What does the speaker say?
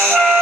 Yeah.